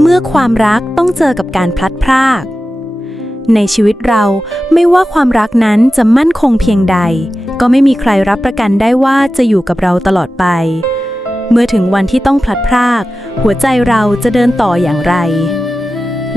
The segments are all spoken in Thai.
เมื่อความรักต้องเจอกับการพลัดพราก ในชีวิตเราไม่ว่าความรักนั้นจะมั่นคงเพียงใด ก็ไม่มีใครรับประกันได้ว่าจะอยู่กับเราตลอดไป เมื่อถึงวันที่ต้องพลัดพราก หัวใจเราจะเดินต่ออย่างไร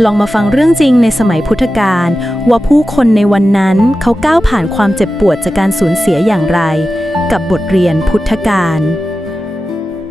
ลองมาฟังเรื่องจริงในสมัยพุทธกาลว่าผู้คนในวันนั้นเขาก้าวผ่านความเจ็บปวดจากการสูญเสียอย่างไร กับบทเรียนพุทธกาล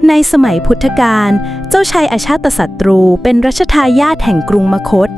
ในสมัยพุทธกาลเจ้าชายอาชาตศัตรูเป็นรัชทายาทแห่งกรุงมคต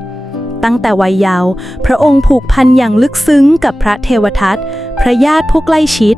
ตั้งแต่วัยเยาว์พระองค์ผูกพันอย่างลึกซึ้งกับพระเทวทัตพระญาติผู้ใกล้ชิด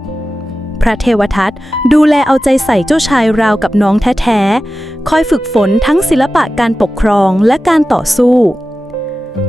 พระเทวทัตดูแลเอาใจใส่เจ้าชายราวกับน้องแท้ๆ คอยฝึกฝนทั้งศิลปะการปกครองและการต่อสู้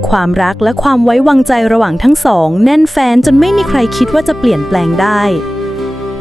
ความรักและความไว้วางใจระหว่างทั้งสอง แน่นแฟนจนไม่มีใครคิดว่าจะเปลี่ยนแปลงได้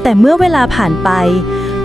แต่เมื่อเวลาผ่านไป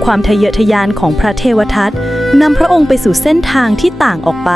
ความทะเยอทะยานของพระเทวทัตนำพระองค์ไปสู่เส้นทางที่ต่างออกไป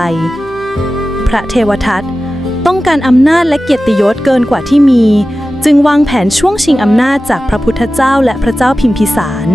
พระเทวทัตต้องการอำนาจและเกียรติยศเกินกว่าที่มี จึงวางแผนช่วงชิงอำนาจจากพระพุทธเจ้าและพระเจ้าพิมพิสาร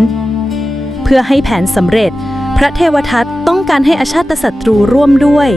เพื่อให้แผนสำเร็จ พระเทวทัตต้องการให้อาชาติศัตรูร่วมด้วย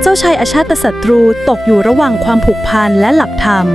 เจ้าชายอาชาติศัตรูตกอยู่ระหว่างความผูกพันและหลักธรรม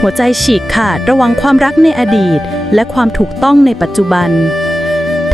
หัวใจฉีกขาดระว่างความรักในอดีต และความถูกต้องในปัจจุบัน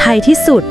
ท้ายที่สุด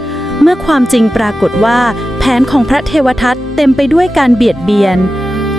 เมื่อความจริงปรากฏว่า แผนของพระเทวทัตเต็มไปด้วยการเบียดเบียน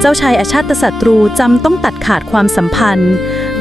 เจ้าชายอาชาติศัตรูจำต้องตัดขาดความสัมพันธ์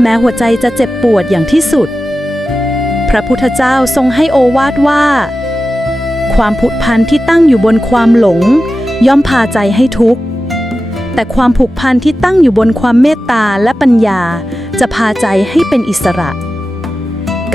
แม้หัวใจจะเจ็บปวดอย่างที่สุด พระพุทธเจ้าทรงให้โอวาทว่า ความผูกพันที่ตั้งอยู่บนความหลง ย่อมพาใจให้ทุกข์แต่ความผูกพันที่ตั้งอยู่บนความเมตตาและปัญญา จะพาใจให้เป็นอิสระ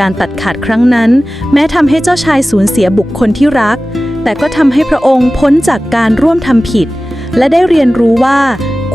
การตัดขาดครั้งนั้น แม้ทำให้เจ้าชายสูญเสียบุคคลที่รัก แต่ก็ทำให้พระองค์พ้นจากการร่วมทำผิด และได้เรียนรู้ว่า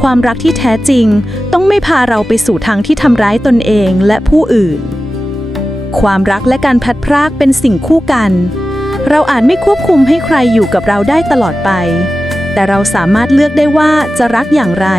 ความรักที่แท้จริง ต้องไม่พาเราไปสู่ทางที่ทำร้ายตนเองและผู้อื่น ความรักและการพัดพรากเป็นสิ่งคู่กัน เราอาจไม่ควบคุมให้ใครอยู่กับเราได้ตลอดไป แต่เราสามารถเลือกได้ว่าจะรักอย่างไร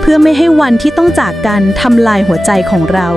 เพื่อไม่ให้วันที่ต้องจากกันทำลายหัวใจของเรา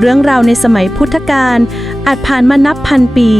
เรื่องราวในสมัยพุทธกาลอาจผ่านมานับพันปี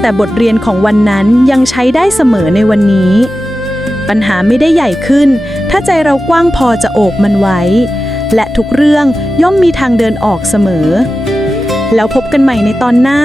แต่บทเรียนของวันนั้นยังใช้ได้เสมอในวันนี้ ปัญหาไม่ได้ใหญ่ขึ้น ถ้าใจเรากว้างพอจะโอบมันไว้ และทุกเรื่องย่อมมีทางเดินออกเสมอ แล้วพบกันใหม่ในตอนหน้า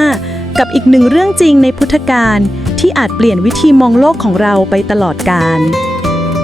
กับอีกหนึ่งเรื่องจริงในพุทธกาลที่อาจเปลี่ยนวิธีมองโลกของเราไปตลอดกาล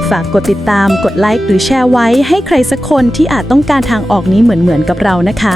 ฝากกดติดตาม กดไลค์ หรือแชร์ไว้ให้ใครสักคนที่อาจต้องการทางออกนี้เหมือนๆกับเรานะคะ